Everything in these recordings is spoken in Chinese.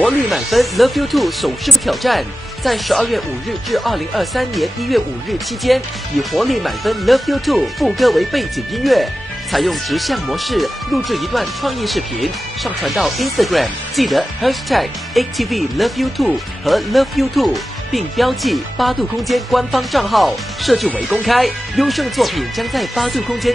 活力满分 Love You Two 手势挑战，在十二月五日至二零二三年一月五日期间，以活力满分 Love You Two 副歌为背景音乐，采用直向模式录制一段创意视频，上传到 Instagram，记得 Hashtag ATV Love You Two 和 Love You Two，并标记八度空间官方账号，设置为公开。优胜作品将在八度空间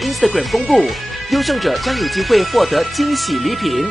Instagram 公布，优胜者将有机会获得惊喜礼品。